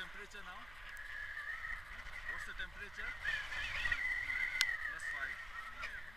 temperature now? What's the temperature? Plus 5.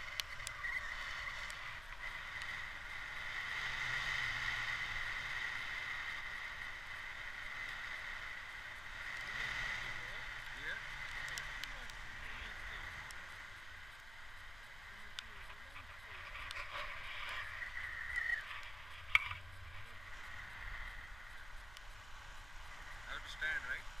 stand right.